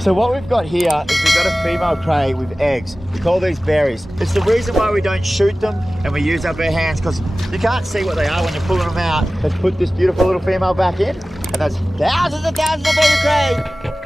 So what we've got here is we've got a female cray with eggs. We call these berries. It's the reason why we don't shoot them and we use our bare hands because you can't see what they are when you're pulling them out. Let's put this beautiful little female back in and there's thousands and thousands of baby cray.